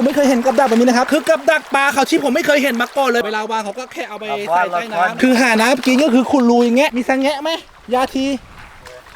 ผมไม่เคยเห็นกับดักแบบนี้นะครับคือกับดักปลาเขาที่ผมไม่เคยเห็นมาก่อนเลยเวลาวางเขาก็แค่เอาไปใส่ใต้น้ำคือหาน้ำกินก็คือขุดรูอย่างเงี้ยมีสังแงะไหมยาที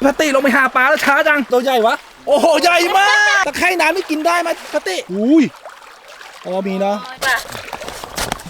พติลงไปหาปลาแล้วช้าจังตัวใหญ่วะโอ้โหใหญ่มากตะไคร่น้ำนี่กินได้ไหมพติอุ้ยอ๋อมีเนาะ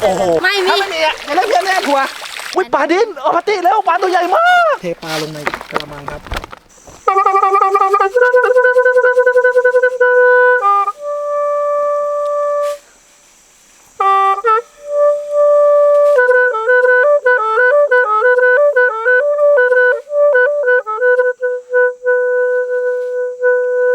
โอ้โหไม่มีถ้าไม่มีอะจะเล่นเพี้ยนแน่ทัวร์อุ้ยปลาดินโอ้ปติแล้วปลาตัวใหญ่มากเทปลาลงในกระมังครับ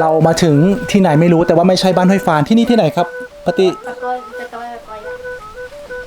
เรามาถึงที่ไหนไม่รู้แต่ว่าไม่ใช่บ้านห้วยฟานที่นี่ที่ไหนครับปฏิปะกอนจะตัวปะกอน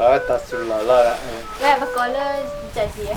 Ah, t'as sur la là, là. แม่ปะกอนเลยใจเสีย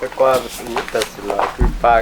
C'est quoi Oui, t'as sur la plus pas.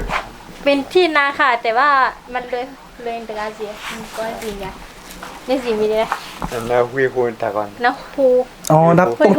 เป็นที่นาค่ะ แต่ว่ามันเลยเลยตะการเสียมันก็จริงไงนี่สิมีเลย On a oui, oui, t'as gone. นะภูอ๋อนับตรง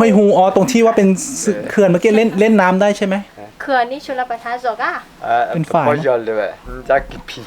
ห้วยฮูห้ห้ววยยฮูฮูอ๋อตรงที่ว่าเป็นสึเขื่อนเมื่อกี้เล่นเล่นน้ำได้ใช่ไหมเขื่อนนี่ชลประทานสกอะ Ah, Une t'as fois, pas hein. jolé, ouais. Jack Pi.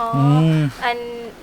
อ๋ออมอัน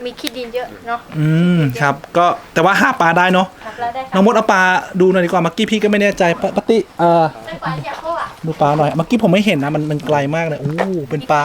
มีขี้ดินเยอะเนาะ อืมครับ ก็แต่ว่าหาปลาได้เนาะครับแล้วได้ค่ะน้องมดเอาปลาดูหน่อยดีกว่าเมื่อกี้พี่ก็ไม่แน่ใจปปฏิเอ่อได้กว่าอยากเข้าอะดูปลาหน่อยเมื่อกี้ผมไม่เห็นนะมันมันไกลมากเลยอู้เป็นปลา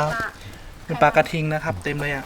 เป็นปลากระทิงนะครับ เต็มเลยอะ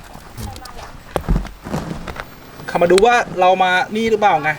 เขามาดูว่าเรามานี่หรือเปล่าไง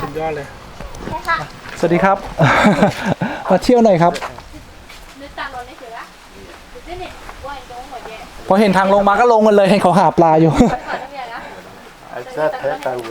สุดยอดเลยใช่ค่ะสวัสดีครับ มาเที่ยวหน่อยครับ พอเห็นทางลงมาก็ลงกันเลยเห็นเขาหาปลาอยู่ไปก่อนน้ำยาละ Ah, ça, t'as t'as oui.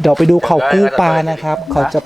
เดี๋ยวไปดูเขากู้ปลานะครับ เขาจะ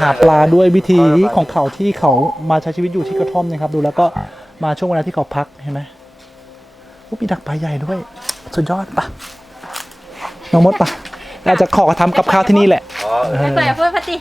หาปลาด้วยวิธีของเขาที่เขามาใช้ชีวิตอยู่ที่กระท่อมนะครับ ดูแล้วก็มาช่วงเวลาที่เขาพักเห็นไหมโอ้มีดักปลาใหญ่ด้วย สุดยอดปะน้องมดปะเราจะขอทำกับข้าวที่นี่แหละได้กว่าอย่าพูดพัติ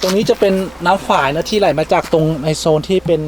ตรงนี้จะเป็นน้ำฝายนะที่ไหลมาจากตรงในโซนที่เป็น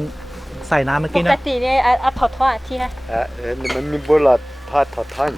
ใส่น้ำเมื่อปกี้กนะติเนี่ยอัดถอดทอดที่นะ Ah, le même bola, t'as t'as t'as.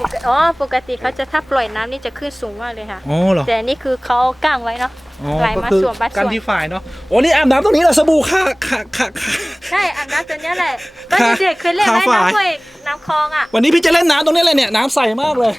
ปกติอ๋อปกติเขาจะถ้าปล่อยน้ำนี่จะขึ้นสูงมากเลยค่ะ อ๋อเหรอแต่อันนี่คือเขาก้างไว้เนาะ อ๋อไหลมาก็คือส่วนบางส่วน การที่ฝ่ายเนาะโอ้นี่อาบน้ำตรงนี้เหรอสบู่ค่ะค่ะค่ะค่ะ ใช่อาบน้ำตัวเนี้ยแหละก็ค่ะเด็กๆเคยเล่นไหมขาฝาย น้ำห้วยน้ำคลองอะวันนี้พี่จะเล่นน้ำตรงนี้เลยเนี่ยน้ำใสมากเลย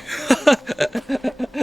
มีห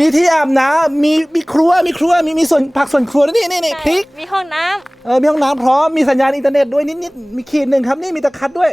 มดมีพริกมีที่อาบน้ำมีมีครัวมีครัวมีมีส่วนผักส่วนครัวด้วยนี่นี่นี่ใช่พริกมีห้องน้เออมีห้องน้ำพร้อมมีสัญญาณอินเทอร์เน็ตด้วยนิดนิดมีขีดหนึ่งครับนี่มีตะคัดด้วย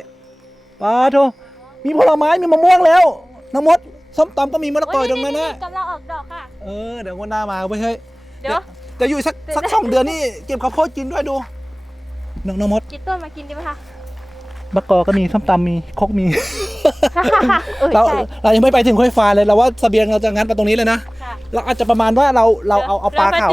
ปาโทมีผลไม้มีมะม่วงแล้วน้ำมดส้มตำก็มีมะละำกอตรงนั้นนะกำลังออกดอกค่ะ เออเดี๋ยววันหน้ามาเว้ยเฮ้ยเดี๋ยวเดี๋ยวอยู่สักสักสองเดือนนี่เก็บข้าวโพดกินด้วยดูน้องน้องมดกินต้นมากินดีไหมคะ มะกอก็มีส้มตำมีครกมี เออเราใช่ เรายังไม่ไปถึงค่อยฟ้าเลยเราว่าเสบียงเราจะงัดไปตรงนี้เลยนะค่ะ เราอาจจะประมาณว่าเราเราเอาเอาปลาเขา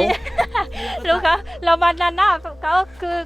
รู้เขาเรามานานหน้าเขาคือ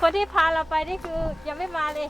คนที่พาเราไปนี่คือยังไม่มาเลย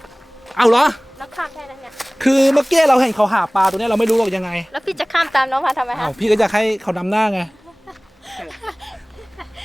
เอาเหรอ เราข้ามได้แล้วเนี่ยคือเมื่อกี้เราเห็นเขาหาปลาตัวเนี้ยเราไม่รู้หรอกยังไงแล้วพี่จะข้ามตามน้องมาทำไมคะอ้าวพี่ก็อยากให้เขานำหน้าไง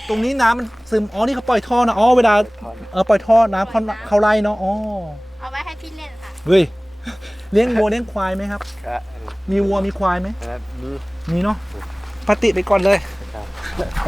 ตรงนี้น้ำมันซึมอ๋อนี่เขาปล่อยท่อนะอ๋อเวลาเออปล่อยท่อน้ำเขาเขาไล่เนาะอ๋อเอาไว้ให้ พี่เล่นค่ะ เฮ้ยเลี้ยงวัวเลี้ยงควายไหมครับ Ah, มีวัวมีควายไหม ah, mi. มีเนาะพติไปก่อนเลยครับ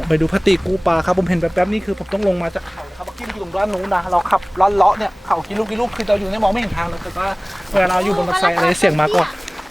ไปดูพติกูปลาครับผมเห็นแป๊บๆนี่คือผมต้องลงมาจากเขานะครับเมื่อกี้มันอยู่ตรงด้านนู้นนะเราขับล้อนเลาะเนี่ยเขากินลูกกินลูกคือเราอยู่เนี่ยมองไม่เห็นทางเลยแต่ว่าเวลาเราอยู่บนมอเตอร์ไซค์อะไรเสียงมาก่อน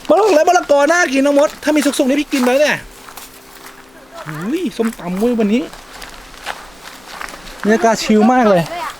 มะละกอและมะละกอน่ากินน้องมดถ้ามีสุกๆนี่พี่กินเลยเนี่ยอุ้ยส้มตำเว้ยวันนี้บรรยากาศชิลมากเลยด้วยอะ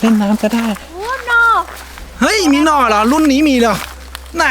เล่นน้ำก็ได้โอ้โน เฮ้ยมีหน่อเหรอรุ่นนี้มีเหรอไหน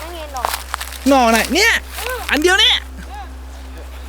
นั่นไงหนอหน่อไหนเนี่ยอันเดียวเนี่ย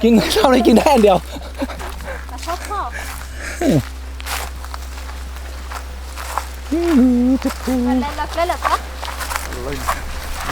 กินเท่าไหรกินได้อันเดียวแต่ชอบชอบอืมจะกูอะไรลักเล่นเหรอคะ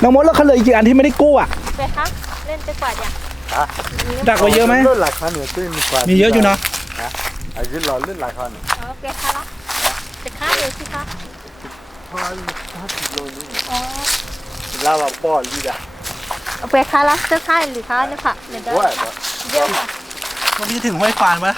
น้องมดแล้วเขาเหลยอีกกี่อันที่ไม่ได้กู้อะไปคะเล่นไปกว่าเนี่ย Ah. ดักไว้เยอะไหม Le la canne, tu sais, mais quoi. มีเยอะอยู่เนาะ Ah, je l'ai le la canne. อ๋อไปคะแล้วไปคะเลยสิคะ อ๋อ Là, va pas, lui, là. เอาไปคะแล้วจะค่ายหรือคะเนี่ยค่ะเดี๋ยวเดี๋ยว Ouais, bah. เดี๋ยวค่ะวันนี้ถึงห้วยฟานปะ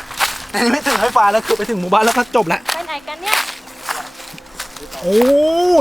อันนี้ไม่ถึงห้วยฟานแล้วคือไปถึงหมู่บ้านแล้วก็จบแล้วไปไหนกันเนี่ยโอ้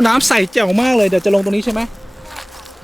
น้ำใสแจ๋วมากเลยเดี๋ยวจะลงตรงนี้ใช่ไหม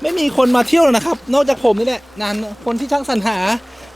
ไม่มีคนมาเที่ยวเลยนะครับ นอกจากผมนี่แหละนานคนที่ช่างสรรหา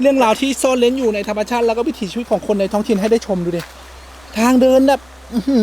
เรื่องราวที่ซ่อนเล้นอยู่ในธรรมชาติแล้วก็วิถีชีวิตของคนในท้องถิ่นให้ได้ชมดูดิทางเดินแบบอื้อหื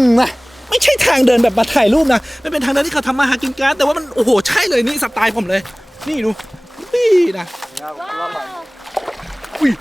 อนะ ไม่ใช่ทางเดินแบบมาถ่ายรูปนะไม่เป็นทางเดินที่เขาทำมาหากินกันแต่ว่ามันโอ้โหใช่เลยนี่สไตล์ผมเลย นี่ดูนี่นะว้าวอุ้ย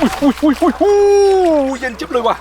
อุ้ยอุ้ยอุ้ยอุ้ยเย็นจิ๊บเลยว่ะ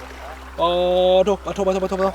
โอ้โถโถโถโถโถโถ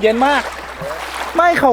เย็นมาก ไม่เขา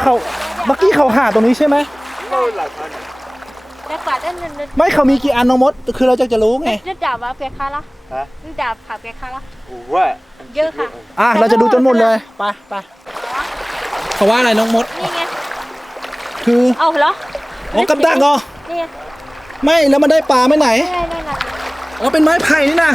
เขาเมื่อกี้เขาหาตรงนี้ใช่ไหม แล้วกว่าด้านนึงไม่เขามีกี่อันน้องมด คือเราจะจะรู้ไงนึกดาบว่าเปียกค่ะละฮะนึกดาบขาเปียกค่ะละว่าเยอะค่ะอะเราจะดูจนหมดเลยไปไปเขาว่าอะไรน้องมดนี่ไงคือเอาเหรออ๋อกับดักเหรอนี่ไงไม่แล้วมันได้ปลาไหม่ไหนนี่ไงนี่ไงอ๋อเป็นไม้ไผ่นี่นะ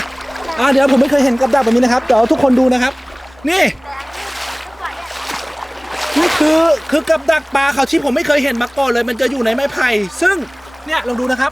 อ่าเดี๋ยวผมไม่เคยเห็นกับดักแบบนี้นะครับเดี๋ยวทุกคนดูนะครับ นี่นี่คือคือกับดักปลาเขาที่ผมไม่เคยเห็นมาก่อนเลย มันจะอยู่ในไม้ไผ่ซึ่ง เนี่ยลองดูนะครับ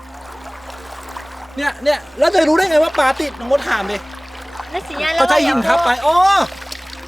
เนี่ยเนี่ยแล้วจะรู้ได้ไงว่าปลาติดน้องมดถามดินั่นสิญญาณเขาใช้หินทับไปอ๋อ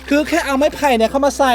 คือแค่เอาไม้ไผ่เนี่ยเข้ามาใส่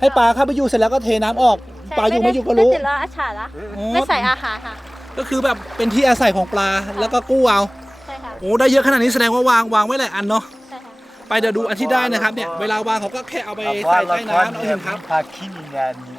ให้ปลาเข้าไปอยู่เสร็จแล้วก็เทน้ำออกปลาอยู่ไม่อยู่ก็รู้ไม่ติดแล้วอาชาละอ๋อไม่ใส่อาหารค่ะ ก็คือแบบเป็นที่อาศัยของปลาแล้วก็กู้เอาใช่ค่ะโอ้ได้เยอะขนาดนี้แสดงว่าวางวางไว้หลายอันเนาะใช่ค่ะไปเดี๋ยวดูอันที่ได้นะครับเนี่ยเวลาวางเขาก็แค่เอาไปใส่ใต้น้ำเอาหินทับพาคินีเนี่ยมี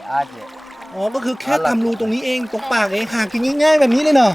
อาเจอ๋อ ก็คือแค่ทำรูตรงนี้เอง ตรงปากเองหากินง่ายๆแบบนี้เลยเนาะ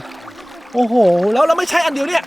โอ้โห แล้วเราไม่ใช่อันเดียวเนี่ย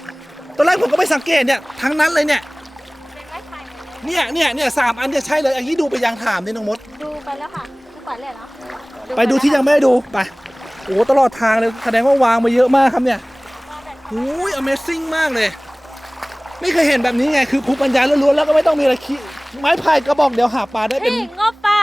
ตอนแรกผมก็ไม่สังเกตเนี่ย ทั้งนั้นเลยเนี่ย เป็นไม้ไผ่หมดเลยเนี่ยเนี่ยเนี่ยสามอันเนี่ยใช่เลย อันนี้ดูไปยังถามนี่น้องมด ดูไปแล้วค่ะทุกวันเลยเหรอไปดูที่ยังไม่ได้ดู ไป โอ้ตลอดทางเลย แสดงว่าวางมาเยอะมากครับเนี่ยโอ้ย Amazing มากเลย ไม่เคยเห็นแบบนี้ไง คือภูมิปัญญาล้วนๆแล้วก็ไม่ต้องมีอะไรคิดไม้พายกระบอกเดียวหาปลาได้เป็นนี่งบปลา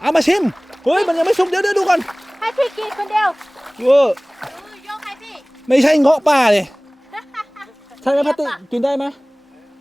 เอามาชิม เฮ้ยมันยังไม่สุกเดี๋ยวเดี๋ยวดูก่อนให้พี่กินคนเดียวเอออือยกให้พี่ ไม่ใช่เงาะป่าเลยใช่ไหมพัตติกินได้ไหม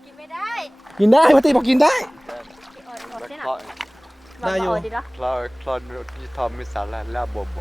กินไม่ได้กินได้พัตติบอกกินได้อดอดแล้วเส้นคลอะอได้อยู่ดีแล้วคลอคลอที่ทอมมิสาลาลาบบบ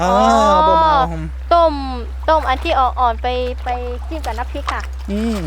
อ๋ออบ่มเอาต้มต้มอันที่อ่อนๆไปไปจิ้มกับน้ำพริกค่ะอืม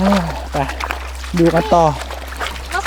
อ้าวไปดูกันต่อเมื่อ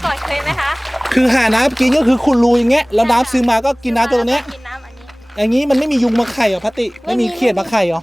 ก่อนเคยไหมคะคือหาน้ำกินก็คือขุดรูอย่างเงี้ยแล้วน้ำซื้อมาก็กินน้ำจากตรงเนี้ยกินน้ำอันนี้อย่างนี้มันไม่มียุงมาไข่เหรอพัตติไม่ไม่มีมีเขียดมาไข่เหรอ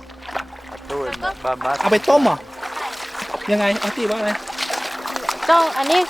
ตู้บามาเอาไปต้มเหรอยังไงพัตติว่าไงต้องอันนี้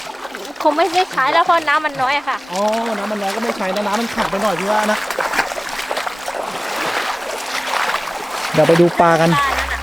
คงไม่ได้ใช้แล้วเพราะน้ำมันน้อยอะค่ะอ๋อน้ำมันน้อยก็ไม่ใช้นะน้ำมันขาดไปหน่อยพี่ว่านะเดี๋ยวไปดูปลากันปลานั่นอะ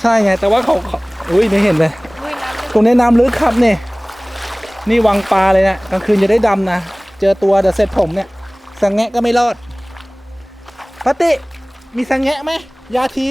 ใช่ไง แต่ว่าเขาเขาอุ้ยไม่เห็นเลยอุ้ยน้ำลึกตรงนี้น้ำลึกครับเนี่ย นี่วังปลาเลยเนะกลางคืนจะได้ดำนะ เจอตัวเดี๋ยวเสร็จผมเนี่ย สังแงะก็ไม่รอดปติ มีสังแงะไหม ยาที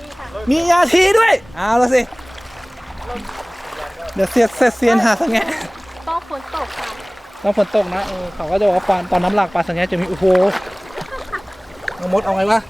นี่ค่ะมียาทีด้วย เอาละสิ เดี๋ยวเสียเสร็จเซียนหาสังแงะต้องฝนตกค่ะต้องฝนตกนะเออเขาก็จะบอกว่าปลาตอนน้ำหลากปลาสังแงะจะมีโอ้โหน้องมดเอาไงวะ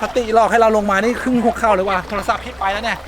ปติหลอกให้เราลงมานี่ครึ่งหัวเข่าเลยว่ะโทรศัพท์พี่ไปแล้วเนี่ย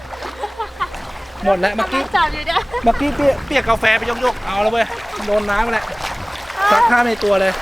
หมดแล้วเมื่อกี้กำลังจับอยู่เนี่ยเมื่อกี้เปียกเปียกกาแฟไปยกๆเอาแล้วเว้ยโดนน้ำไปแหละซักผ้าในตัวเลย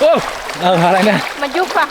โอ้เอออะไรเนี่ยมันยุบค่ะ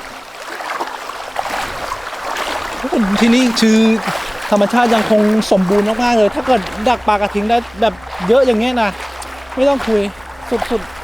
ที่นี่คือธรรมชาติยังคงสมบูรณ์มากๆเลย ถ้าเกิดดักปลากระทิงได้แบบเยอะอย่างเงี้ยนะไม่ต้องคุยสุดๆ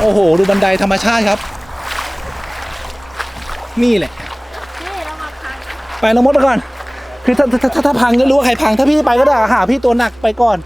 โอ้โห ดูบันไดธรรมชาติครับ นี่แหละ นี่เรามาพังไปน้องมดไปก่อน คือถ้าถ้าถ้าถ้าพังจะรู้ว่าใครพัง ถ้าพี่ไปก็ได้หาพี่ตัวหนักไปก่อน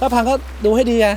ถ้าพังก็ดูให้ดีอะ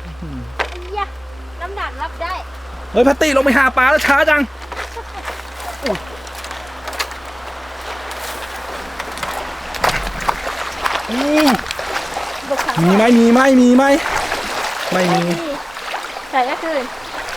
ไอ้ยะน้ำหนักรับได้ เฮ้ยพัตติลงไปหาปลาแล้วช้าจังอุ๊ยอืมบุกขังมีไหมมีไหมมีไหมไม่มี ใส่ก็คือ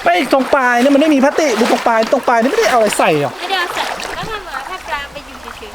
ไม่ตรงปลายเนี่ยมันไม่มีพลาสติกดูตรงปลายตรงปลายนี่ไม่ได้เอาอะไรใส่หรอไม่ได้เอาใส่แล้วทำเหมือนถ้าปลาไปอยู่เฉย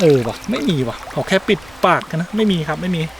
เออว่ะไม่มีว่ะเขาแค่ปิดปากกันนะไม่มีครับไม่มี ๆ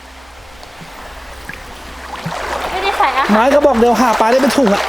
ไม่ได้ใส่อาหาร ไม้ก็บอกเดี๋ยวหาปลาได้เป็นถุงอะ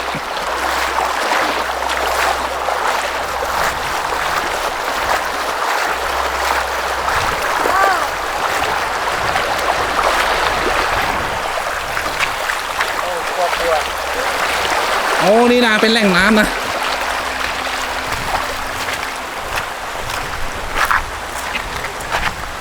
โอ้นี่นะเป็นแหล่งน้ำนะ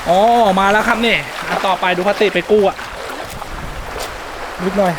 อ๋อมาแล้วครับนี่อันต่อไปดูพลาสติกไปกู้อะนิดหน่อย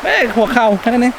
ไม่หัวเข่าแค่นั้นเอง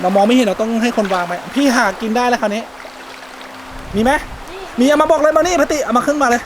เรามองไม่เห็นเราต้องให้คนวางไปพี่หากินได้แล้วคราวนี้ มีไหมมีเอามาบอกเลยมานี่พติเอามาขึ้นมาเลย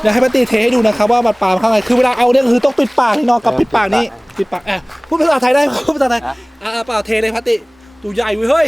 เดี๋ยวให้พติเทให้ดูนะครับว่าบัตรปลามันเข้าไงคือเวลาเอาเนี่ยคือต้องปิดปากนี่นอนกับปิดปากนี่ ปิดปากแอบพูดภาษาไทยได้พูดภาษาไทย อ่าเปล่าเทเลยพติตัวใหญ่เว้ยเฮ้ย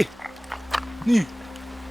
นี่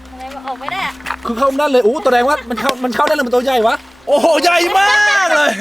ทำไมมันออกไม่ได้อะคือเข้าได้เลยโอ้แสดงว่ามันเข้ามันเข้าได้เลยมันตัวใหญ่วะ โอ้โหใหญ่มากเลย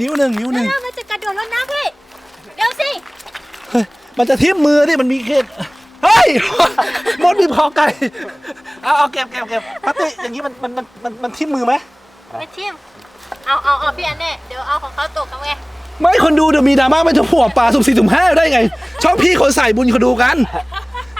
นิ้วหนึ่งนิ้วหนึ่ง แล้วมันจะกระโดดรถน้ำพี่เดี๋ยวสิเฮ้ยมันจะทิ่มมือดิมันมีเขตเฮ้ย มดมีพอไก่เอาเอาเก็บเก็บเก็บพัตติอย่างนี้มันมันมันมันมันทิ่มมือไหมไม่ทิ่มเอาเอาเอาพี่อันเน่เดี๋ยวเอาของเขาตกกันไง ไม่คนดูเดี๋ยวมีดราม่าไม่จะผัวปลาสุ่มสี่สุ่มห้าได้ไงชอบพี่คนใส่บุญเขาดูกัน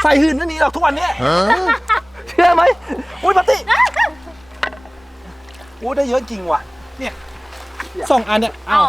ใส่หื่นไม่มีหรอกทุกวันเนี้ยเชื่อไหมอุ้ยพัตติอุ้ยได้เยอะจริงว่ะ เนี่ยสองอันเนี่ยเอา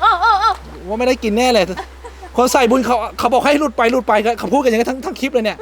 เอาโอ้โอ้โอ้ว่าไม่ได้กินแน่เลย คนใส่บุญเขาเขาบอกให้หลุดไปหลุดไปเขาพูดกันอย่างนี้ทั้งทั้งคลิปเลยเนี่ย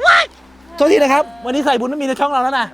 โทษทีนะครับ วันนี้ใส่บุญไม่มีในช่องเราแล้วนะ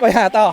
ไปหาต่อ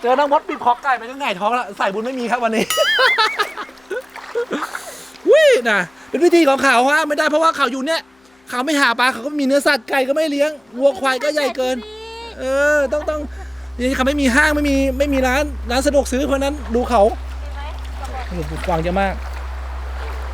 เจอน้องมดปีบคอกไก่ไปก็ง่ายท้องล้วใส่บุญไม่มีครับวันนี้ วินะเป็นวิธีของเขาฮะไม่ได้เพราะว่าเขาอยู่เนี่ย เขาไม่หาปลาเขาก็มีเนื้อสัตว์ไก่ก็ไม่เลี้ยงวัวควายก็ใหญ่เกิน เออ ต้องต้องนี่เขาไม่มีห้างไม่มีไม่มีร้านร้านสะดวกซื้อเพราะนั้นดูเขาหมโอ้โหกวางเยอะมาก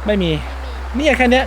ไม่มีนี่แค่เนี้ย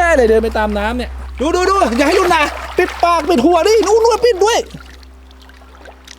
ง่ายๆเลยเดินไปตามน้ำเนี่ยดูดูดูอย่าให้หลุดนะปิดปากปิดหัวดินู่นนู่นปิดด้วย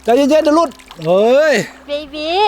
ใจเย็นๆเดี๋ยวหลุด เฮ้ยเบบี้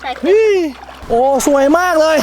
ใส่นี่โอ้สวยมากเลย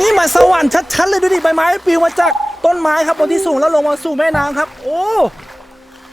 นี่มันสวรรค์ชัดๆเลยดูดิใบไม้ปลิวมาจากต้นไม้ครับบนที่สูงแล้วลงมาสู่แม่น้ำครับ โอ้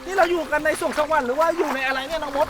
นี่เราอยู่กันในสวงสวรรค์หรือว่าอยู่ในอะไรเนี่ยน้องมด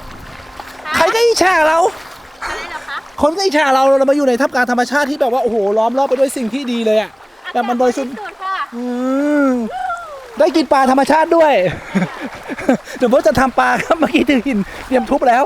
ใครก็อิจฉาเรา อะไรเหรอคะคนก็อิจฉาเราเรามาอยู่ในท่ามกลางธรรมชาติที่แบบว่าโอ้โหล้อมรอบไปด้วยสิ่งที่ดีเลยอะแต่มันบริสุทธิ์สุดค่ะอืมได้กินปลาธรรมชาติด้วย เดี๋ยวพวกจะทำปลาครับเมื่อกี้ถือหินเตรียมทุบแล้ว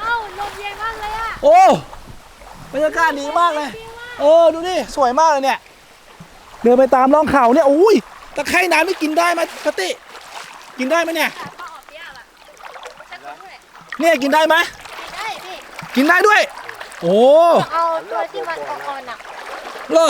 เอ้าลมเย็นมากเลยอะโอ้บรรยากาศดีมากเลยเออดูนี่สวยมากเลยเนี่ยเดินไปตามร่องเขาเนี่ยอุ้ยตะไคร่น้ำนี่กินได้ไหมปติ กินได้ไหมเนี่ยแต่พอออกเปรี้ยวอะสักครั้งเลยเนี่ยกินได้ไหมได้พี่กินได้ด้วย โอ้เอาตัวที่มันอ่อนๆอะเหรอ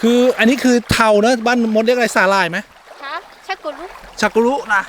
คืออันนี้คือเทานะบ้านมดเรียกอะไรสาลายไหมฮะชักกุลุ ชักกุรุนะ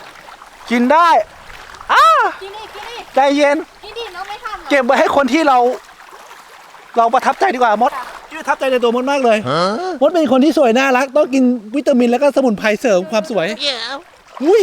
กินได้อ้ากินนี่กินนี่ใจเย็น กินนี่น้องไม่ทำหรอเก็บไว้ให้คนที่เรา เราประทับใจดีกว่ามดที่ประทับใจในตัวมดมากเลย มดเป็นคนที่สวยน่ารัก ต้องกินวิตามินแล้วก็สมุนไพรเสริมความสวยอุ้ย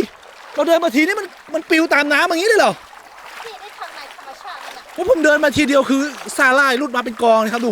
เราเดินมาทีนี่มันมันปิวตามน้ำอย่างนี้เลยเหรอพี่ได้ทำในธรรมชาติมันอะว่าผมเดินมาทีเดียวคือซาร่ายรุดมาเป็นกองเลยครับดู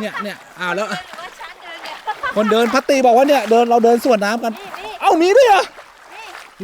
เนี่ยเนี่ยอ้าวแล้วหรือว่าฉันเดินเนี่ยคนเดินพัตตีบอกว่าเนี่ยเดินเราเดินสวนน้ำกันนี่นี่เอ้ามีด้วยเหรอนี่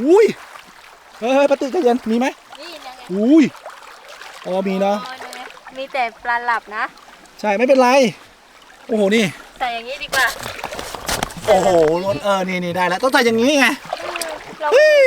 อุ้ยเฮ้ยเฮ้ยพัตตีใจเย็นมีไหมนี่ยังไงอุ้ยอ๋อมีเนาะอ๋อเนี่ยมีแต่ปลาหลับนะ ใช่ไม่เป็นไรโอ้โหนี่ ใส่อย่างนี้ดีกว่าโอ้โหรถเออนี่นี่ได้แล้วต้องใส่อย่างนี้ไงเราเฮ้ย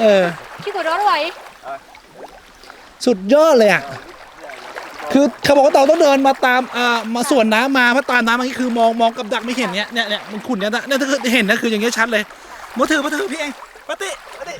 เออขี้กุร้อนไหวสุดยอดเลยอะ คือเขาบอกว่าเราต้องเดินมาตามอ่ามาสวนน้ำมาเพราะตามน้ำมันคือมองมองกับดักไม่เห็นเนี้ยเนี่ยเนี่ยมันขุ่นเนี่ยนะเนี่ยถ้าเห็นนะคืออย่างเงี้ยชัดเลยมือถือมือถือพี่เอง ปฏิปฏิ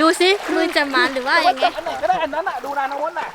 ดูสิมือจะมันหรือว่ายังไง จับอันไหนก็ได้อันนั้นอะ ดูนานวันน่ะ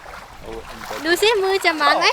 ดูสิมือจะมันไหม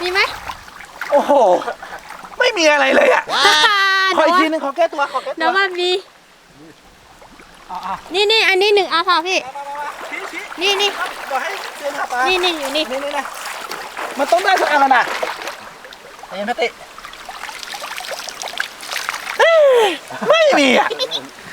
มีไหมโอ้โห ไม่มีอะไรเลยอะขออีกทีน้นึงขอแก้ตัวขอแก้ตัวองว่ามีอ่าอ่านี่นี่อันนี้หนึ่งเอาค่ะพี่ มามามาชี้ชี้นี่นี่เดี๋ยวให้เดินหาปลานี่นี่อยู่นี่นี่นี่นะมันต้องได้สักอันแล้วนะเห็นไหมติเอ้ย ไม่มีอะ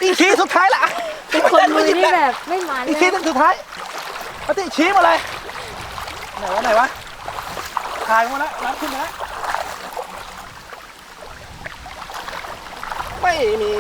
อีกทีสุดท้ายละเป็นคนมือนี่แบบไม่มันอีกเลทียหนึงสุดท้ายปฏิชี้มาเลยไหนวะไหนวะถ่ายมาแล้วน้ำขึ้นมาแล้วไม่มี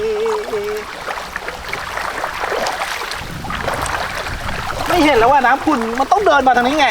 ไม่เห็นแล้วว่าน้ำขุ่นมันต้องเดินมาทางนี้ไง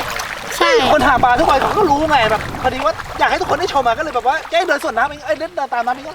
ใช่คนหาปลาทุกวันเขาก็รู้ไงแบบพอดีว่าอยากให้ทุกคนได้ชมอะก็เลยแบบว่าแจ้งเดินสวนน้ำเองไอ้ยเดินตามน้ำเอง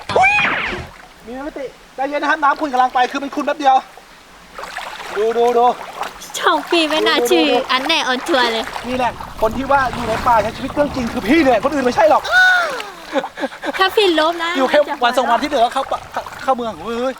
มีไหมพี่ติใจเย็นนะครับน้ำคุณกำลังไปคือมันคุณแป๊บเดียว ดูดูดูช่องปีไม่น่าชื่อ อันแน่ออนทัวร์เลย นี่แหละ คนที่ว่าอยู่ในป่าใช้ชีวิตเรื่องจริงคือพี่เนี่ยคนอื่นไม่ใช่หรอก ถ้าพี่ลบนะอยู่แค่จะวันสองวันที่เหลือเข้าป่าเข้าเข้าเมืองเฮ้ย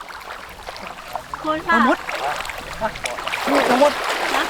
คนน้มาองมดนี่น้องมด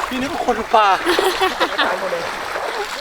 พี่นึกว่าคนป่า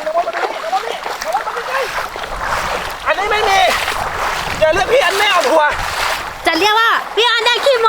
น้องมดมาดูนี่น้องมดนี่น้องมดมาใกล้ๆอันนี้ไม่มีอย่าเรียกพี่อันแน่เอาทัวร์ จะเรียกว่าพี่อันได้ขี้โม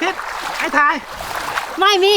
พี่ให้ทาย ไม่มี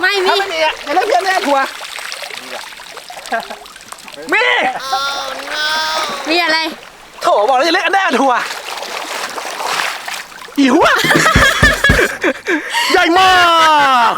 ไม่มี ถ้าไม่มีอะอย่าเรียกพี่อันแน่เอาทัวร์มีมีอะไร โถบอกแล้วอย่าเรียกอันแน่เอาทัวร์อีหัวใหญ่มาก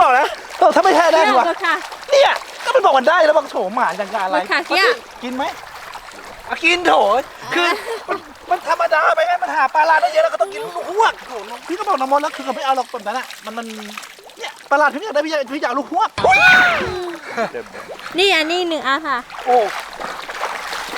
บอกแล้วเออถ้าไม่ใช่อันแน่เรียเอากทัวร์ก็ค่ะเนี่ยก็มันบอกมันได้แล้วบางโถหมาอย่างกับอะไรมันขาดเกี้ยกินไหมอะกินโถคือมันมันธรรมดาไป ไงมันหาปลาลาได้เยอะแล้วก็ต้องกินลูกหวกโถพี่ก็บอกน้ำมนต์แล้วคือเขาไม่เอาหรอกแบบนั้นอะมันมันเนี่ยปลาลาพี่อยากได้พี่อยากพี่อยากเอาลูกหวกนี่อันนี้หนึ่งอันค่ะ โอ้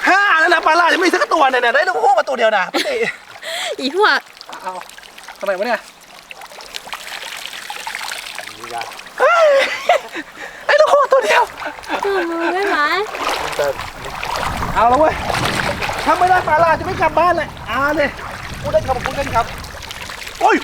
ห้าแล้วนะปลาลาจะมีสักตัวเนี่ยเนี่ยได้ลูกหวกมาตัวเดียวนะพี่ติอีหัวกเอาทำไมวะเนี่ยนี่ละเฮ้ยไอ้ลูกหวกตัวเดียวตัวมือไม่ไหมแต่เอาแล้วเว้ย ถ้าไม่ได้ปลาลาจะไม่กลับบ้านเลยเอาเลยพูดได้ครับพูดได้ครับโอ้ย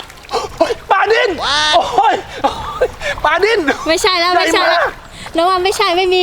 โอ้ยปลาดินโอ้ยโอ้ยปลาดินไม่ใช่แล้วไม่ใช่ใหญ่แล้วมากแล้วว่าไม่ใช่ไม่มี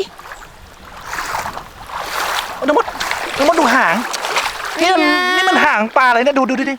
น้ำมดน้ำมดดูหางนี่มันไม่นะนี่มันหางปลาอะไรเนี่ยดูดูดิดิ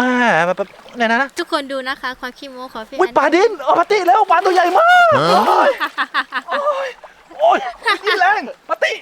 อ่าแบบแบบไหนนะนะทุกคนดูนะคะ ความขี้โมของพี่อุ้ยอันปลาดินเอาปลาติแล้วปลาตัวใหญ่มากโอ้ยโอ้ยโอ้ยกินแรงปลาติ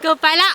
เกือบไปละ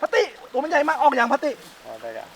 ปลาติตัวมันใหญ่มากออกอย่างปลาติพอได้ละ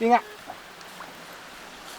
จริงอะ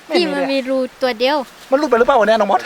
ไม่พี่มีมันเลยมีรูตัวเดียวมันหลุดไปหรือเปล่าวะเนี่ยน้องมด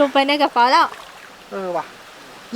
ลงไปในกระเป๋าแล้ว เออว่ะ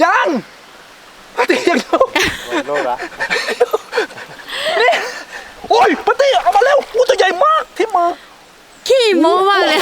ยังปลาติยังอยู่หมดโลกละนี่โอ้ยปลาติเอามาเร็วอู้ตัวใหญ่มากที่มือขี้โมมากเลย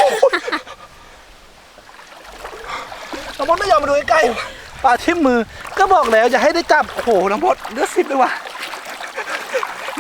น้องมดไม่ยอมมาดูใกล้ๆปลาที่มือก็บอกแล้วอย่าให้ได้จับโอ้โหน้องมดเลือดสิบเลยว่ะ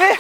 นี่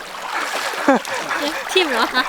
ทิมเหรอคะ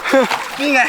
นี่ไง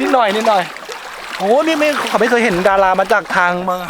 นิดหน่อยนิดหน่อยโอ้นี่ไม่เขาไม่เคยเห็นดารามาจากทางเมือง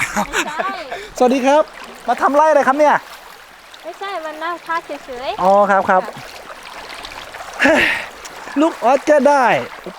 ใช่สวัสดีครับ มาทำไรอะไรครับเนี่ย ไม่ใช่ มันน่าพักเฉยอ๋อครับครับเฮ้ยลูกออสก็ได้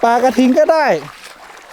ปลากระทิงก็ได้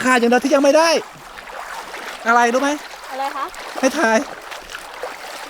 ขาดอย่างเดียวที่ยังไม่ได้ อะไรรู้ไหมๆอะไรคะ ให้ทาย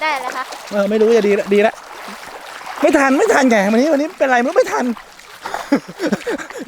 ได้แล้วคะ เออไม่รู้จะดีละดีละ ไม่ทันไม่ทันไงวันนี้วันนี้เป็นไรไม่รู้ไม่ทัน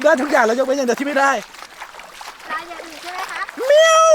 ได้ทุกอย่างแล้วยกเว้นอย่างเดียวที่ไม่ได้ได้อย่างอื่นใช่ไหมคะเมียว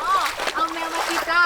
อ๋อเอาแมวมากินจ้า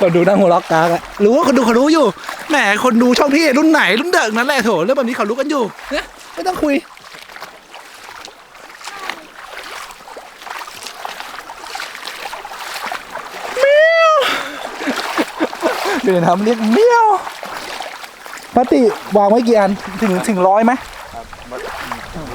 คนดูนั่งหัวล็อกกากอะรู้ว่าคนดูเขารู้อยู่แหมคนดูช่องพี่รุ่นไหนรุ่นเด็กนั่นแหละโถเรื่องแบบนี้เขารู้กันอยู่เนี่ยไม่ต้องคุยเมียว เดี๋ยวนะมันเรียกเมียวปกติวางไว้กี่อันถึงถึงร้อยไหมรับมัน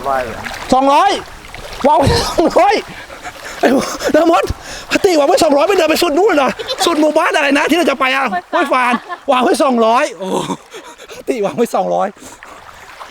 ไหวเลยสองร้อยว้าวสองร้อยไอ้นามดพติวางไว้สองร้อยไปเดินไปสุดนู่นเหรอสุดหมู่บ้านอะไรนะที่เราจะไปอะห้วยฟานวางไว้สองร้อยโอ้พติวางไว้สองร้อย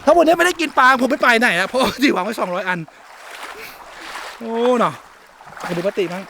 ถ้าวันนี้ไม่ได้กินปลาผมไม่ไปไหนอะเพราะพติวางไว้สองร้อยอันโอ้เนาะไปดูพติมั้ง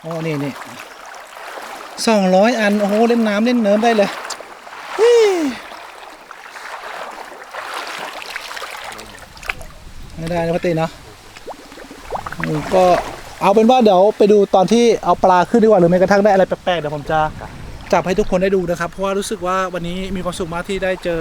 โอ้นี่นี่ สองร้อยอัน โอ้โห เล่นน้ำเล่นเนิมได้เลยไม่ได้นะปกติเนาะก็เอาเป็นว่าเดี๋ยวไปดูตอนที่เอาปลาขึ้นดีกว่าหรือแม้กระทั่งได้อะไรแปลกๆเดี๋ยวผมจะจับให้ทุกคนได้ดูนะครับ เพราะว่ารู้สึกว่าวันนี้มีความสุขมากที่ได้เจอ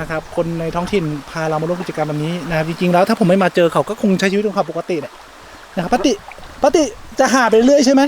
นะครับ คนในท้องถิ่นพาเรามาร่วมกิจกรรมแบบนี้นะครับจริงๆแล้วถ้าผมไม่มาเจอเขาก็คงใช้ชีวิตของเขาปกติแหละนะครับปกติปกติจะหาไปเรื่อยใช่ไหม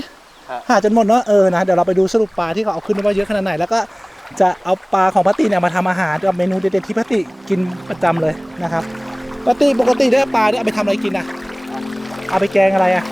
หาจนหมดเนาะเออนะเดี๋ยวเราไปดูสรุปปลาที่เขาเอาขึ้นว่าเยอะขนาดไหนแล้วก็จะเอาปลาของปกติเนี่ยมาทำอาหารกับเมนูเด็ดๆที่ปกติกินประจำเลยนะครับปกติปกติได้ปลาเนี่ยเอาไปทำอะไรกินอะเอาไปแกงอะไรอะ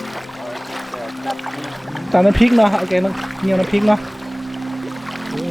ตามน้ำพริกเนาะเอาแกงน้ำเนียวน้ำพริกเนาะ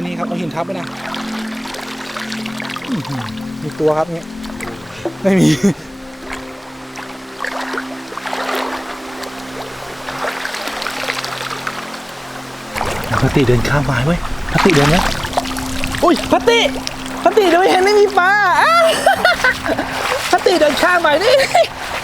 นี่ครับเอาหินทับไปนะมีตัวครับเนี่ยไม่มี พัตติเดินข้ามมาเว้ยพัตติเดินนะอุ้ยพัตติพัตติเดี๋ยวเห็นไม่มีปลาอ้าวพัตติเดินข้ามไปนี่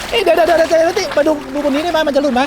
เอ้ยเดี๋ยวเดี๋ยวเดี๋ยวเดี๋ยวพัตติมาดูดูตรงนี้ได้ไหมมันจะหลุดไหม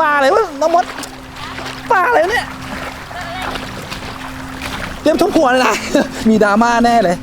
ปลาอะไรวะน้องมดปลาอะไรวะเนี่ยเตรียมทุบหัวเลยนะมีดราม่าแน่เลย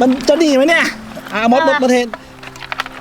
มันจะดีไหมเนี่ยอ่ามดมดมดเห็น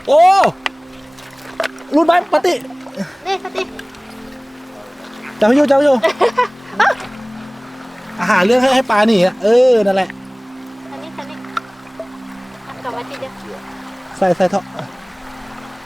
โอ้รุ่นไหมปฏินี่สติ จับให้อยู่จับให้อยู่อาหารเรื่องให้ให้ปลาหนีอะเออนั่นแหละอันนี้อันนี้เอากลับมาทีเดียวใส่ใส่เถอะ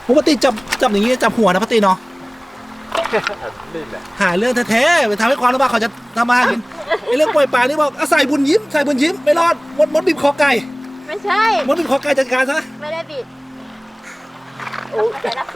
ปกติจับจับอย่างงี้จับหัวนะปฏิเนาะนี่แหละหาเรื่องแท้ๆไปทำให้ความลำบากเขาจะทำมาหากินไอ้เรื่องปล่อยปลานี่บอกอาศัยบุญยิ้มใส่บุญยิ้มไม่รอดมดมดบีบคอไก่ไม่ใช่ มดบีบคอไก่จัดการซะไม่ได้บิด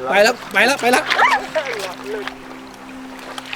ไปแล้วไปแล้วไปแล้ว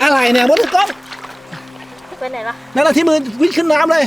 อะไรเนี่ยมดถึงกล้องไปไหนล่ะนั่นแหละที่มือวิ่งขึ้นน้ำเลย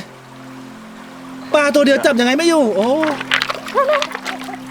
ปลาตัวเดียวจับยังไงไม่อยู่ โอ้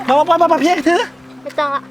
มามามามาเพียกเถอะไม่ต้องละ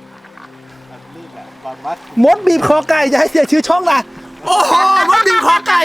นี่แหละบางมัดมดบีบคอไก่อย่าให้เสียชื่อช่องนะโอ้โหมดบีบคอไก่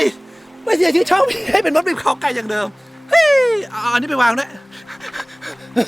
ไม่เสียชื่อช่องให้เป็นมดบีบคอไก่อย่างเดิมเฮ้ยเอาอันนี้ไปวางด้ว ย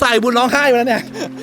ใส่บุญร้องไห้ไปแล้วเนี่ย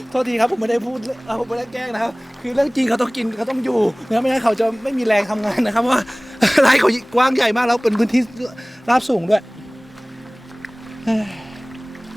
โทษทีครับผมไม่ได้พูดเอาผมไม่ได้แกล้งนะครับ คือเรื่องจริงเขาต้องกินเขาต้องอยู่นะครับไม่งั้นเขาจะไม่มีแรงทำงานนะครับเพราะว่าไร่เขากว้างใหญ่มากแล้วเป็นพื้นที่ราบสูงด้วย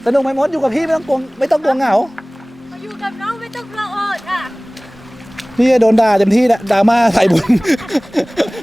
สนุกไหมมดอยู่กับพี่ไม่ต้องกลัวไม่ต้องกลัวเหงามาอยู่กับน้องไม่ต้องกลัวอดอะ พี่โดนด่าเต็มที่แหละดราม่าใส่บุญ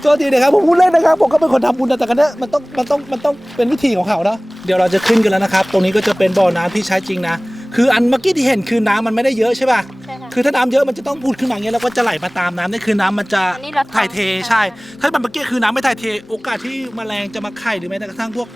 โทษทีนะครับผมพูดเล่นนะครับ ผมก็เป็นคนทำบุญนะแต่กันเนี้ยมันต้องมันต้องมันต้องเป็นวิธีของเขาเนาะเดี๋ยวเราจะขึ้นกันแล้วนะครับ ตรงนี้ก็จะเป็นบ่อน้ำที่ใช้จริงนะ คืออันเมื่อกี้ที่เห็นคือน้ำมันไม่ได้เยอะใช่ป่ะ ใช่ค่ะ คือถ้าน้ำเยอะมันจะต้องพูดขึ้นมาอย่างเงี้ยแล้วก็จะไหลมาตามน้ำนี่คือน้ำมันจะอันนี้เราทำถ่ายเทใช่ ใช่ ถ้ามันเมื่อกี้คือน้ำไม่ถ่ายเทโอกาสที่แมลงจะมาไข่หรือแม้แต่กระทั่งพวก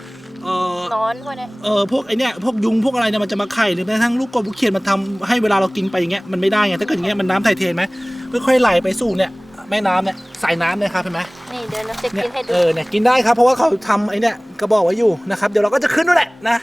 เอ่อ นอนพวกเนี้ย เออพวกไอเนี้ยพวกยุงพวกอะไรเนี่ยมันจะมาไข่หรือแม้กระทั่งลูกกบลูกเขียดมันทำให้เวลาเรากินไปอย่างเงี้ยมันไม่ได้ไงถ้าเกิดอย่างเงี้ยมันน้ำถ่ายเทไหม ค่อยๆไหลไปสู่เนี่ยแม่น้ำเนี่ยสายน้ำเนี่ยครับเห็นไหมนี่เดี๋ยวเราจะเนี่ยกินให้ดู เออเนี่ยกินได้ครับเพราะว่าเขาทำไอเนี่ยกระบอกไว้อยู่นะครับเดี๋ยวเราก็จะขึ้นด้วยแหละนะ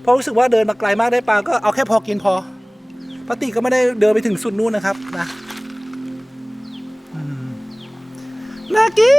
เพราะรู้สึกว่าเดินมาไกลมากได้ปลาก็เอาแค่พอกินพอปกติก็ไม่ได้เดินไปถึงสุดนู่นนะครับนะอืมน่ากิ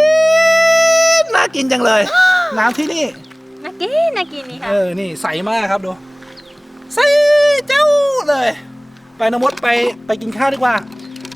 นน่ากินจังเลย น้ำที่นี่ น่ากินน่ากินนี่ค่ะ เออ นี่ใสมากครับดู ใสเจ้าเลย ไปนมดไปไปกินข้าวดีกว่า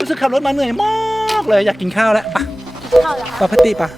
รู้สึกขับรถมาเหนื่อยมากเลยอยากกินข้าวแล้วไปเข้าแล้วปะพัตติปะ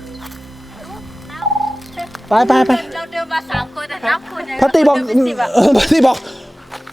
ไปไปไปเราเดินมาสามคนแต่นับคนยังพัตติบอกเดินเป็นสิบอะเออพัตติบอก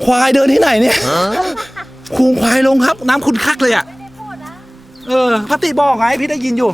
ควายเดินที่ไหนเนี่ยคูงควายลงครับ น้ำขุนคักเลยอะ ไม่ได้พูดนะเออพัตติบอกไงพี่ได้ยินอยู่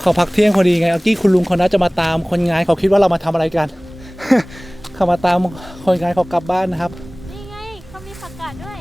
เขาพักเที่ยงพอดีไงเมื่อกี้คุณลุงเขาน่าจะมาตามคนงานเขาคิดว่าเรามาทำอะไรกัน เขามาตามคนงานเขากลับบ้านนะครับ นี่ไงเขามีผักกาดด้วย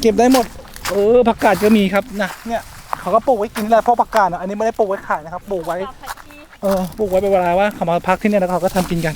เก็บได้หมด เออผักกาดก็มีครับนะเนี่ยเขาก็ปลูกไว้กินแหละเพราะผักกาดอะอันนี้ไม่ได้ปลูกไว้ขายนะครับปลูกไว้ปลาผักชีเออปลูกไว้เป็นเวลาว่าเขามาพักที่เนี่ยแล้วเขาก็ทำกินกัน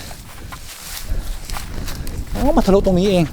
อ๋อมาทะลุตรงนี้เอง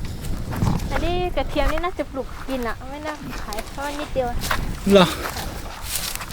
อันนี้กระเทียมนี่น่าจะปลูกกินอะไม่น่าขายเพราะว่านิดเดียวเหรอ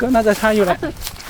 ก็น่าจะใช่อยู่แหละ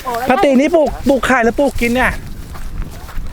โอ้แล้วพาตินี่ปลูกปลูกขายหรือปลูกกินเนี่ย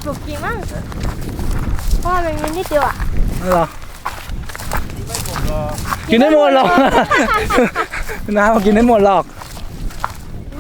ปลูกกินมั้งเพราะว่ามันมีนิดเดียวอะเหรอ กินได้หมดหรอกนะบอกกินได้หมดหรอก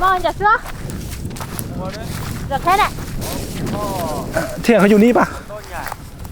มองจากเสื้อจากแค่ไหนเที่ยงเขาอยู่นี่ปะต้นหญ้า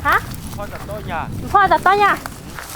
ฮะ พ่อจะต้นหญ้าพ่อจากต้นยัง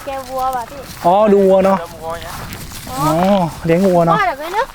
แกวัวป่ะพี่ อ๋อ ดูวัวเนาะจำหัวเนี่ยอ๋ออ๋อ เลี้ยงวัวพ่เนาะอเดี๋ยวไปนึก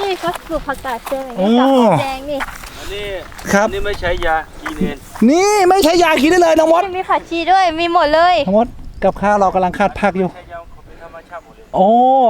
นี่เขาปลูกผักกาดเจออย่างโอ้นี้กับแดงนี่อันนี้ครับอันนี้ไม่ใช้ยากินเองนี่ไม่ใช่ยากินได้เลยน้องมดมีผักชีด้วยมีหมดเลยน้องมด กับข้าวเรากำลังขาดผักอยู่ใช้ยาเขาเป็นธรรมชาติหมดเลยโอ้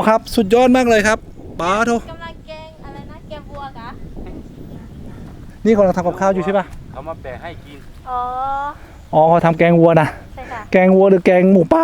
ครับ สุดยอดมากเลยครับป้าโทกำลังแกงอะไรนะแกงวัวกะนี่กำลังทำกับข้าวอยู่ใช่ปะเขามาแบ่งให้กินอ๋ออ๋อเขาทำแกงวัวนะใช่ค่ะแกงวัวหรือแกงหมูป้า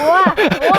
วัววัว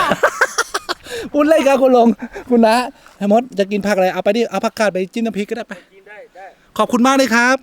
พูดเล่นครับคุณลงคุณนะไอ้มดจะกินผักอะไรเอาไปดิเอาผักกาดไปจิ้มน้ำพริกก็ได้ไป กินได้ได้ขอบคุณมากเลยครับ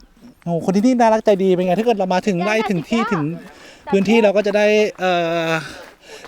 โอ้โหคนที่นี่น่ารักใจดีเป็นไงถ้าเกิดเรามาถึงไร่ถึงที่ถึง พื้นที่เราก็จะได้เอ่อ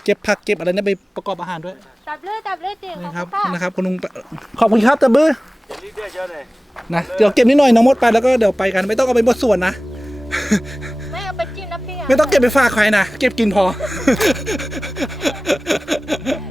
เก็บผักเก็บอะไรเนี่ยไปประกอบอาหารด้วยจับเลยจับเลยเตียงนะขครัอบบคุณค่ะนะครับคุณลุงขอบคุณครับตะบื้อเดี๋ยวนี้เดือดเยอะเลยนะเดี๋ยวเก็บนิดหน่อยน้องมดไปแล้วก็เดี๋ยวไปกันไม่ต้องเอาไปหมดส่วนนะ ไม่เอาไปจิ้มน้ำพริกอะไม่ต้องเก็บไปฝากใครนะเก็บกินพอ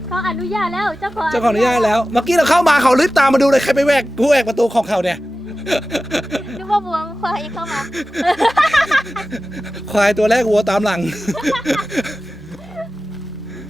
เขาอนุญาตแล้วเจ้าของเจ้าของอนุญาตแล้ว เมื่อกี้เราเข้ามาเขารีบตามมาดูเลยใครไปแหวกผู้แหวกประตูของเขาเนี่ย นึกว่าบัวมันควายเข้ามา ควายตัวแรกวัวตามหลัง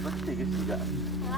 มันติดกันสุดอะ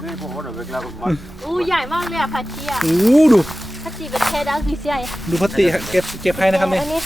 นี่ผมว่าเดี๋ยวเวลาผมมาอู้ใหญ่มากเลยอะผักชีอะโอ้โหดูผักชีเป็นแค่ดาวสีใหญ่ดูพัตติเก็บเก็บให้นะครับเนี่ยอันนี้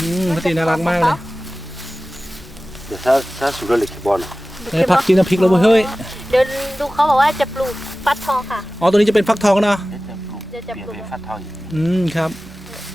อืมพัตติน่ารักมากเลยดี๋ยวถ้าถ้าสุดเลยคิดบอลในผักกินน้ำพริกแล้วเว้ยเฮ้ย เดี๋ยวดูเขาบอกว่าจะปลูกฟักทองค่ะ อ๋อ ตัวนี้จะเป็นฟักทองนะ เดี๋ยวจะปลูกฟัดทองอืมครับ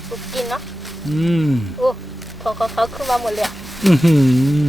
ปลูกกินเนาะ อืมโอ้เขาเขาเขาขึ้นมาหมดเลยอะอือหือ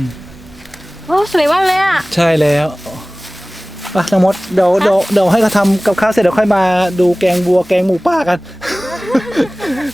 โอ้สวยมากเลยอะ ใช่แล้วไปน้องมดเดี๋ยวเดี๋ยวเดี๋ยวให้เขาทำกับข้าวเสร็จเดี๋ยวค่อยมาดูแกงวัวแกงหมูป่ากัน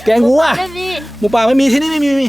แกงวัว ได้ดีหมูป่าไม่มีที่นี่ไม่มีไม่มี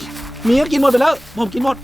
มีก็กินหมดไปแล้ว ผมกินหมด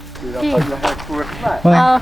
เออ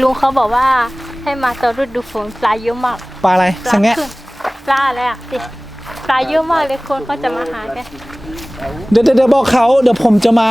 ลุงเขาบอกว่าให้มาตอนฤดูฝนปลาเยอะมากปลาอะไรปลาสังแงะขึ้น ปลาอะไรอะสิปลาเยอะมากเลยคนเขาจะมาหากันเดี๋ยวเดี๋ยวเดี๋ยวบอกเขาเดี๋ยวผมจะมา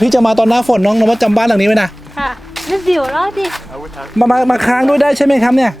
พี่จะมาตอนหน้าฝนน้องน้องว่าจำบ้านหลังนี้ไว้นะค่ะนี่สิวแล้วดิมามามาค้างด้วยได้ใช่ไหมครับเนี่ย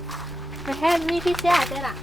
ไม่แค่มีพี่เสียด้วยล่ะ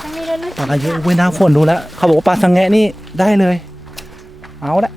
ทั้งนี้เลยนะปลาอายุเว้ยหน้าฝนดูแล้วเขาบอกว่าปลาสังแงะนี่ได้เลย เอาละ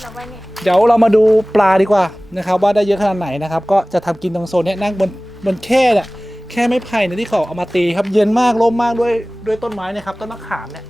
เราไว้นี่เดี๋ยวเรามาดูปลาดีกว่านะครับ ว่าได้เยอะขนาดไหนนะครับ ก็จะทำกินตรงโซนเนี้ยนั่งบนบนแค่เนี่ย แค่ไม้ไผ่เนี่ยที่เขาเอามาตีครับ เย็นมากร่มมากด้วยด้วยต้นไม้เนี่ยครับต้นมะขามเนี่ย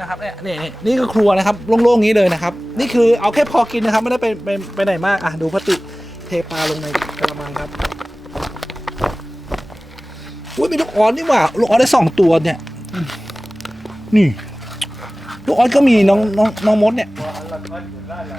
นะครับเนี่ยนี่นี่นี่คือครัวนะครับโล่งๆนี้เลยนะครับ นี่คือเอาแค่พอกินนะครับไม่ได้ไปไปไปไหนมากอะดูพติเทปลาลงในกระมังครับอุ้ยมีลูกออสนี่หว่าลูกออสได้สองตัวเนี่ยอืมนี่ลูกออสก็มีน้องน้องน้องมดเนี่ย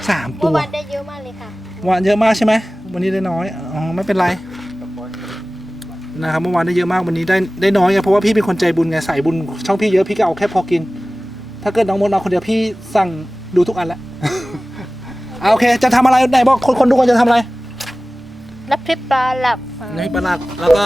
สามตัเมื่อววานได้เยอะมากเลยค่ะวานเยอะมากใช่ไหมวันนี้ได้น้อยอ๋อไม่เป็นไร นะครับเมื่อวานได้เยอะมากวันนี้ได้ได้น้อยไงเพราะว่าพี่เป็นคนใจบุญไงใส่บุญช่องพี่เยอะพี่ก็เอาแค่พอกิน ถ้าเกิดน้องมดเอาคนเดียวพี่สั่งดูทุกอันแล้วเอาโอเค จะทำอะไรไหนบอกคนคนทุกคนจะทำอะไรน้ำพริกปลาหลับน้ำพริกปลาหลักแล้วก็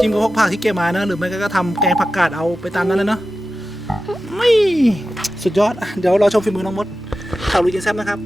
จิ้มกับพวกผักที่เก็บมานะหรือไม่ก็ทำแกงผักกาดเอาไปตามนั้นเลยเนาะไม่สุดยอดอะเดี๋ยวเราชมฝีมือน้องมดข่าวลุยกินแซ่บนะครับ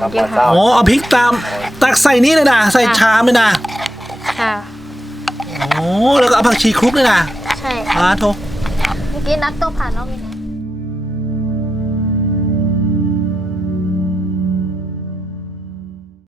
ช้พลังงานเยอะค่ะ อ๋อเอาพริกตามตักใส่นี่เลยนะใส่ชามเลยนะค่ะโอ้แล้วก็เอาผักชีคลุกเลยนะใช่ อ่าโท เมื่อกี้นัดโต๊ะผ่านน้องมีนะ